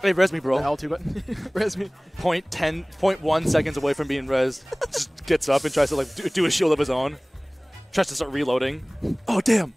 Hey, res me, The bro. L2 button. Res me. Point ten, point one seconds away from being res. Just gets up and tries to like do, do a shield of his own. Tries to start reloading. Oh damn!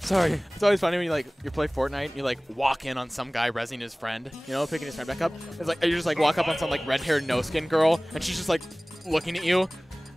Sorry. It's always funny when you like you play Fortnite and you like walk in on some guy resing his friend, you know, picking his friend back up. It's like you just like walk up on some like red-haired no-skin girl and she's just like looking at you,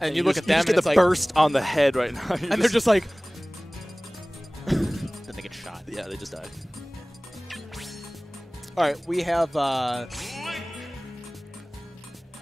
and, you, look just, at them You and just get the like, burst on the head right now. You're and they're just like, then they get shot. yeah, they just died. All right, we have uh,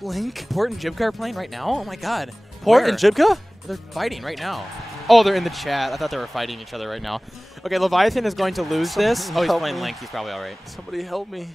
Link. Port and Jibka are playing right now. Oh my God, Port Where? and Jibka. They're fighting right now. Oh, they're in the chat. I thought they were fighting each other right now. Okay, Leviathan is going to lose this. Oh, he's playing me. Link. He's probably all right. Somebody help me.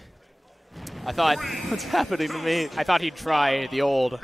I thought What's happening to me? I thought he'd try the old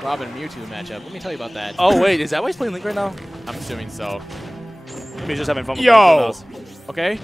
Robin Mewtwo matchup. Let me tell you about that. Oh wait, is that why he's playing Link right now? I'm assuming so. Maybe he's just having fun with Yo! Link. Who knows? Okay.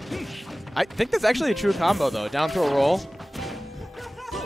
I think that's actually a true combo though. Down throw roll.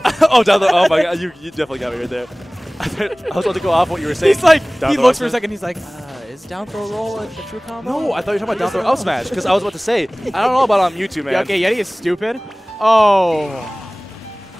oh, down the. Oh my god, you, you definitely got me right there. I was about to go off what you were saying. He's like, Down he looks for a second. He's like, uh, is down throw roll a, a true combo? No, I thought you were talking about down throw up smash because I was about to say I don't know about on YouTube, man. Yeah, okay, Yeti is stupid. Oh.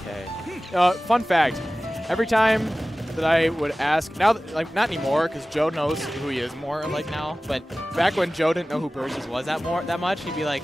Okay. Uh, fun fact: every time that I would ask, now, that, like not anymore, because Joe knows who he is more, like now. But back when Joe didn't know who Birzes was that more that much, he'd be like,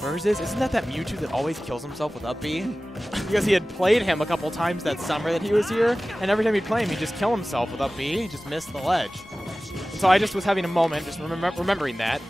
"Birzes, isn't that that Mewtwo that always kills himself with up B?" because he had played him a couple times that summer that he was here, and every time he'd play him, he'd just kill himself with up B. He just missed the ledge. And so I just was having a moment, just remem- remembering that.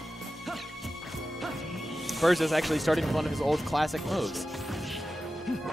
Birzes actually starting with one of his old classic moves.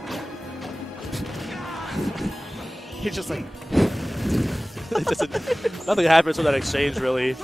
He's just like, It doesn't- nothing happens with that exchange, really.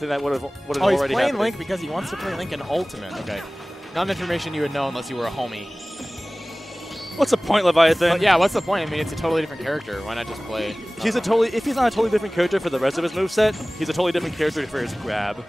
Think that would have would have oh, he's playing happened. Link because he wants to play Link in Ultimate. Okay. Not information you would know unless you were a homie. What's the point, Leviathan? But yeah, what's the point? I mean, it's a totally different character. Why not just play? He's a totally. If he's not a totally different character for the rest of his move set, he's a totally different character for his grab.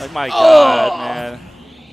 Like my oh! god, Oh! man.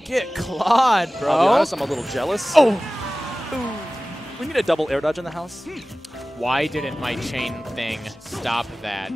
Get clawed, bro. I'll be honest, I'm a little jealous. Oh. We need a double air dodge in the house. Hmm. Why didn't my chain thing stop that?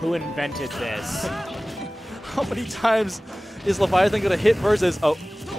Who invented this? How many times is Leviathan gonna hit Birzes? Oh,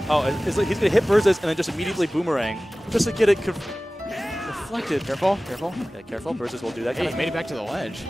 oh, is, he's gonna hit Birzes and then just immediately boomerang just to get it reflected. Careful, careful. Yeah, careful. Birzes will do that Hey, he made it back to the ledge.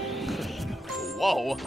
Whoa.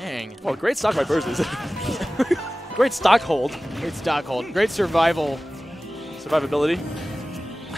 Dang. Well, great stock by Birzes. great stock hold. Great stock hold. Great survival. Survivability.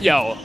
Yo.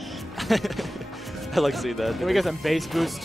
I like see that. Can we get some base boost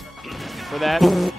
for that?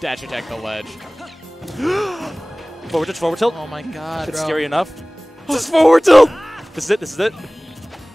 Dash attack the ledge. Forward tilt, forward tilt. Oh my god, It's bro. scary enough. Just forward tilt. This is it. This is it.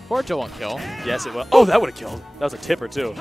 Fortune won't kill. Yes, it will. Oh, that would have killed. That was a tipper too.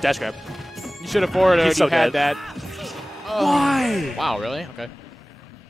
Dash grab. You should have forwarded He's if you so had good. that. Oh. Why? Wow, really? Okay.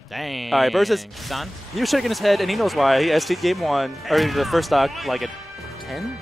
Dang. All right, versus- Son? He was shaking his head, and he knows why. He ST game one, or the first stock, like a 10?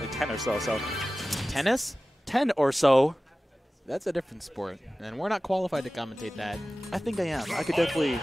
Like 10 or so. So Tennis? 10 or so. That's a different sport, and we're not qualified to commentate that. I think I am. I could definitely.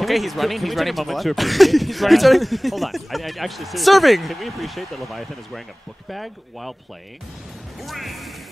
Okay, he's running. Can He's we running take a moment to blood. appreciate? He's running Hold on. I, I actually seriously, Serving! Can we appreciate that Leviathan is wearing a book bag while playing?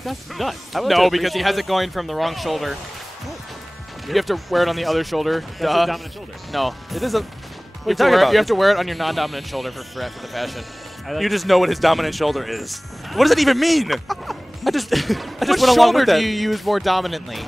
That's nuts. No, because he has it going from the wrong shoulder. You You're- have to wear it on the other shoulder. That's Duh. his dominant shoulder. No. It is a. You What are you have, to talking wear, about? you have to wear it on your non-dominant shoulder for for, for the fashion. Like- You just know what his dominant shoulder is. What does that even mean? I just. I just Which went along shoulder with do you use more dominantly?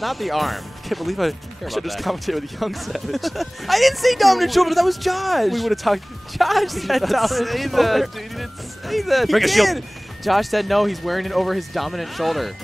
Not the arm. I can't believe I, I about should just that. commentate with Young Savage. I didn't say dominant shoulder. That was Josh. we would have talked. Josh said Don't dominant say shoulder. that, dude. You didn't say that. He Bring a shield. did. Josh said no. He's wearing it over his dominant shoulder.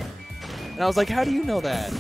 And I was like, how do you know that?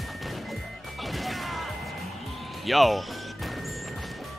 Yo.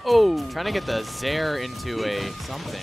Oh. Trying to get the Zair into a something.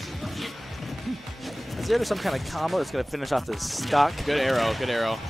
Is there some kind of combo that's gonna finish off this stock? Good arrow. Good arrow.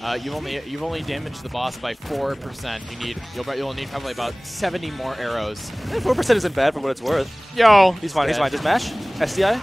Uh, you've only you've only damaged the boss by four percent. You need you'll you'll need probably about seventy more arrows. Four percent isn't bad for what it's worth. Yo, He's fine. He's fine. Just mash. SDI.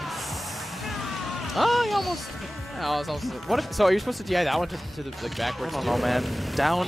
Oh, you almost. yeah, I was almost what? If, so are you supposed to DI that one to, to the like I backwards? don't know, man. Down.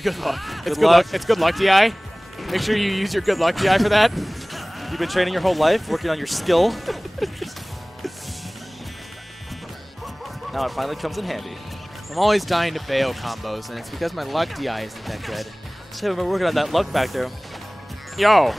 Good luck. It's Good good luck. luck. It's good luck DI. Make sure you use your good luck DI for that. You've been training your whole life, working on your skill. now it finally comes in handy. I'm always dying to Bayo combos, and it's because my luck DI isn't that good. Just haven't been working on that luck back there. Yo,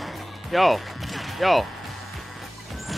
yo, yo,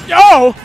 yo!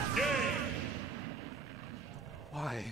Why?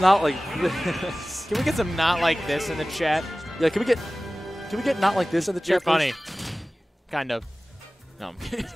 Not like this. Can we get some not like this in the chat? Yeah, can we get can we get not like this in the chat? You're please? funny. Kind of. No, I'm kidding.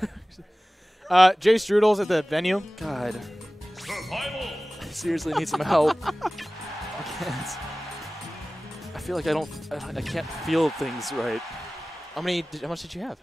uh, Jay Strudel's at the venue. God. I seriously need some help. I can't. I feel like I don't. I, I can't feel things right. How many? Did, how much did you have?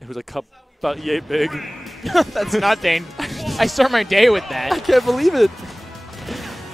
It was a cup about yay big. That's nothing. I start my day with that. I can't believe it.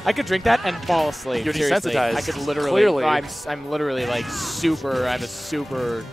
I could drink that and fall asleep. You're Seriously. desensitized. I could literally. Clearly. I'm, I'm literally like super. I have a super.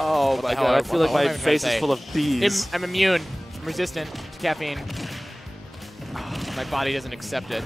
Oh my hell? god! I What- feel like what am my I trying to face is say? full of Im- bees. I'm immune. I'm resistant to caffeine. My body doesn't accept it.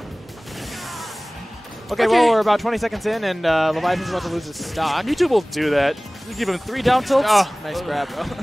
Okay, well, we're about 20 seconds in, and uh, Leviathan's about to lose his stock. YouTube will do that. You give him three down tilts. Oh, nice grab, bro.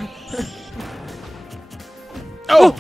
oh!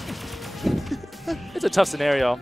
It's a tough scenario.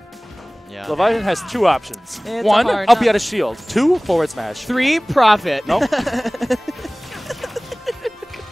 Yeah. Leviathan has two options. It's One, a hard up he time. had a shield. Two, forward smash. Three, profit. Nope.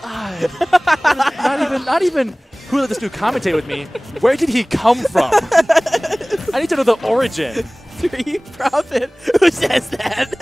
not even, not even. Who let this dude commentate with me? Where did he come from? I need to know the origin. Three, profit. Who says that?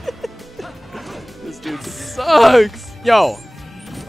This dude sucks. Yo,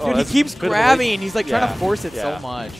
Oh, dude, he keeps a bit of a grabbing. waste. He's like trying to force it yeah. so much.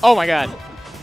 Oh my god.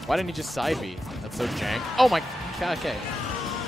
Why didn't he just side B? That's so jank. Oh my god, okay.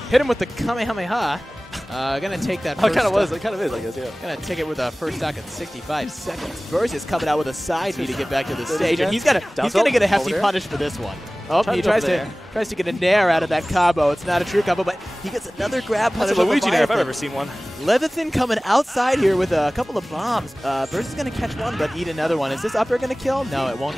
Hit him with the Kamehameha. Uh, gonna take that Oh, first it kind of was. It kind of is, I guess, yeah. Gonna take it with a first stock at 65 seconds. Birzes coming out with a side B to get back to the stage, and he's gonna he's gonna get a hefty punish for this one. Oh, he tries to tries to get a nair out of that combo. It's not a true combo, but he gets another grab That's a Luigi there if I've ever seen one. Leviathan coming outside here with a couple of bombs. Uh, Burst is going to catch one, but eat another one. Is this upper going to kill? No, it won't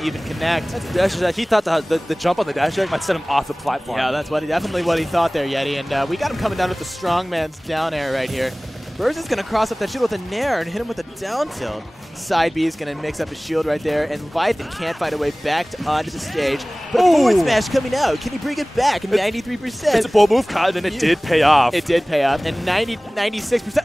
even connect. That's dash attack. He thought the, the, the jump on the dash attack might send him off the platform. Yeah, that's what he, definitely what he thought there, Yeti. And uh, we got him coming down with the strongman's down air right here. Burst is going to cross up that shield with a nair and hit him with a down tilt. Side B is going to mix up his shield right there, and Leviathan can't find a way back to onto the stage. But a forward Ooh. smash coming out. Can he bring it back? 93%. It's a bold move, Cotton, and it You- did pay off. It did pay off. And 90, 96%.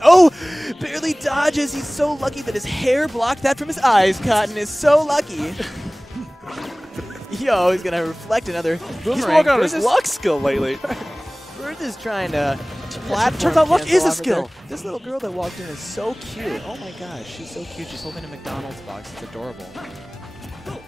Oh! Barely dodges. He's so lucky that his hair blocked that from his eyes. Cotton is so lucky. Yo, he's going to reflect another boomerang. He's working on his Versus- luck skill lately. Burst is trying to platform turns out luck is a off of there. skill. This little girl that walked in is so cute. Oh my gosh, she's so cute. She's holding a McDonald's box. It's adorable.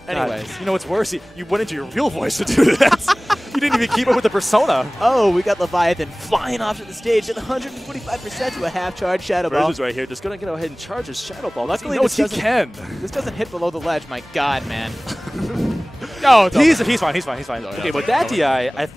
Anyways. God, you know what's worse? You, you went into your real voice to do that. you didn't even keep up with the persona. Oh, we got Leviathan flying off to the stage at 145% to a half charge Shadow Ball. Burns is right here, just gonna go ahead and charge his Shadow Ball. Luckily, he knows this he can. This doesn't hit below the ledge. My God, man. no, He's over. he's fine. He's fine. He's fine. No, Okay, no, but no, that no. DI, I th-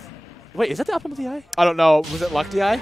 wait, is that the optimal DI? I don't know. Was it Luck DI?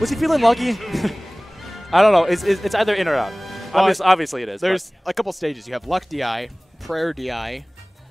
Was he feeling lucky? I don't know. It's, it's, it's either in or out. Well, Obvious, obviously it is. There's a couple stages. You have Luck DI, Prayer DI,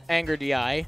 Anger DI,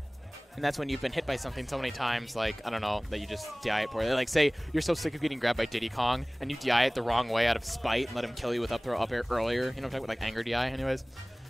and that's when you've been hit by something so many times, like, I don't know, that you just DI it poorly. Like, say you're so sick of getting grabbed by Diddy Kong, and you DI it the wrong way out of spite and let him kill you with up throw up air earlier. You know what I'm talking about? Like Anger DI, anyways.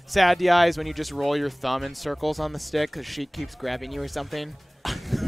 Sad DI is when you just roll your thumb in circles on the stick because she keeps grabbing you or something.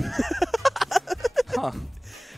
Huh.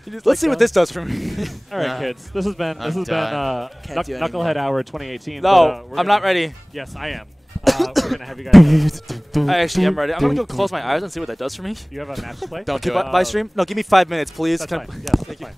Let's like, see what this does for me. All right, Nah. kids. This has been I'm this has been uh, Knuck- Knucklehead. Hour 2018. no, but, uh, we're I'm not gonna- ready. Yes, I am. Uh, we're gonna have you guys. I actually am ready. I'm gonna go close my eyes and see what that does for me. You have a match to play. Don't Okay, do by, it. by stream? No, give me five minutes, please. That's Can fine. Yes, that's Thank you. fine.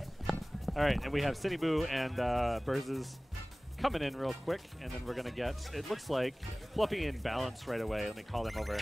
All right, and we have City Boo and uh, Birzes coming in real quick, and then we're gonna get. It looks like Fluffy and Balance right away. Let me call them over.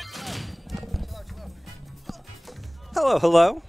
Hello, hello.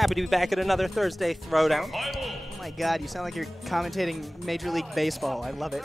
Happy to be back at another Thursday Throwdown. Oh my god, you sound like you're commentating Major League Baseball. I love it.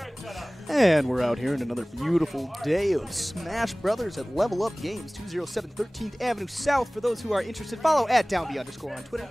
And we're out here in another beautiful day of Smash Brothers at Level Up Games, 207 13th Avenue South. For those who are interested, follow at downb underscore on Twitter.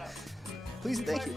Please and thank you.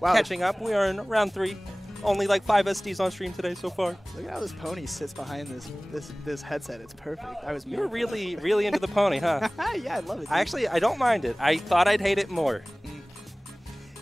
Wow, Catching up, we are in round three. Only like five SDs on stream today so far. look at how this pony sits behind this this this headset. It's perfect. I was You're really, really into the pony, huh? yeah, I love it. I actually, I don't mind it. I thought I'd hate it more.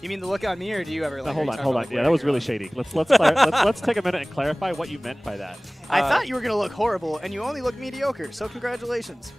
you mean the look on me, or do you ever? Now, Like, hold on, hold on. Yeah, that was really own- shady. Let's let's clar- let's let's take a minute and clarify what you meant by that. I Uh, thought you were gonna look horrible, and you only look mediocre. So congratulations.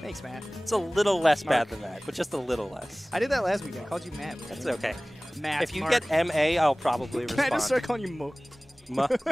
Thanks, Matt. It's a little less Mark. bad than that, but just a little less. I did that last week. I called you Matt. That's okay. Matt. if you Mark. get MA, I'll probably Can I respond. just start calling you Mo?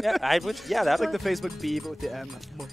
Yeah, I would. Yeah, that's like the Facebook B, but with the M. Mo.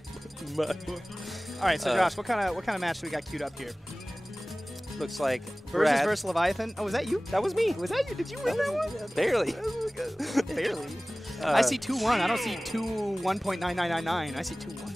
Ma- All right, so Uh, Josh, what kind of what kind of match do we got queued up here? looks like Versus Brad. versus Leviathan. Oh, was that you? That was me. Was that you? Did you win that one? Barely. Barely. Uh, I see two one. I don't see two one point nine nine nine nine. I see two one.